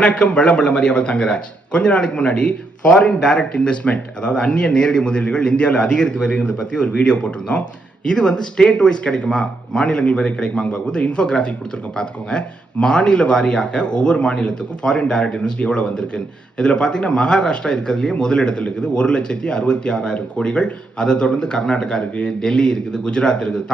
வணக்கம் வளம் மாதிரி அறியவள் தங்கராஜ். கொஞ்ச நாளைக்கு முன்னாடி ஃபாரின் டைரக்ட் இன்வெஸ்ட்மெண்ட் அதாவது அந்நிய நேரடி முதலீடுகள் இந்தியாவில் அதிகரித்து வருகிறது பற்றி ஒரு வீடியோ போட்டிருந்தோம். இது வந்து ஸ்டேட் வைஸ் கிடைக்குமா? மாநிலங்கள் வரை கிடைக்குமாங்க பார்க்கும்போது இன்ஃபோகிராஃபிக் கொடுத்துருக்கோம் பார்த்துக்கோங்க. மாநில வாரியாக ஒவ்வொரு மாநிலத்துக்கும் ஃபாரின் டைரக்ட் இன்வெஸ்ட் எவ்வளோ வந்திருக்குன்னு. இதில் பார்த்தீங்கன்னா மகாராஷ்டிரா இருக்கிறதுலேயே முதலிடத்தில் இருக்குது. ஒரு லட்சத்தி அறுபத்தி ஆறாயிரம் கோடிகள். அதை தொடர்ந்து கர்நாடகா இருக்குது டெல்லி இருக்குது குஜராத் இருக்குது.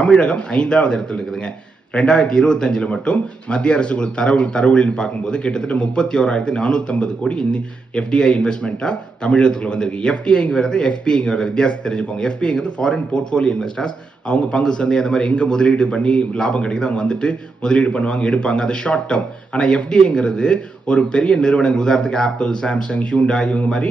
தமிழகம் ஐந்தாவது இடத்துல இருக்குதுங்க. ரெண்டாயிரத்தி இருபத்தஞ்சில் மட்டும் மத்திய அரசு கொடுத்த தரவு தரவுகளின் பார்க்கும்போது கிட்டத்தட்ட முப்பத்தி ஓராயிரத்தி நானூற்றம்பது கோடி இந்த எஃப்டிஐ இன்வெஸ்ட்மெண்ட்டாக தமிழகத்துக்குள்ள வந்திருக்கு. எஃப்டிஐங்கிறது எஃபிஐங்கிற வித்தியாசம் தெரிஞ்சுக்கோங்க. எஃபிஐங்கிறது ஃபாரின் போர்ட்ஃபோலியோ இன்வெஸ்டர்ஸ் அவங்க பங்கு சந்தை அந்த மாதிரி எங்கே முதலீடு பண்ணி லாபம் கிடைக்குது அவங்க வந்துட்டு முதலீடு பண்ணுவாங்க எடுப்பாங்க. அது ஷார்ட் டேர்ம் ஆனால் எஃப்டிஐங்கிறது ஒரு பெரிய நிறுவனங்கள். உதாரணத்துக்கு ஆப்பிள் சாம்சங் ஹியூண்டா இவங்க மாதிரி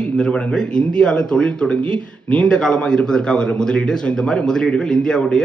நிறுவனங்கள் இந்தியாவில் தொழில் தொடங்கி நீண்ட காலமாக இருப்பதற்காக ஒரு முதலீடு. ஸோ இந்த மாதிரி முதலீடுகள் இந்தியாவுடைய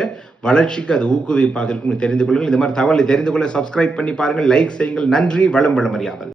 வளர்ச்சிக்கு அது ஊக்குவிப்பாக இருக்கும் தெரிந்து கொள்ளுங்கள். இது மாதிரி தகவலை தெரிந்து கொள்ள சப்ஸ்கிரைப் பண்ணி பாருங்கள். லைக் செய்யுங்கள். நன்றி. வளம் வளம் அறியாமல்.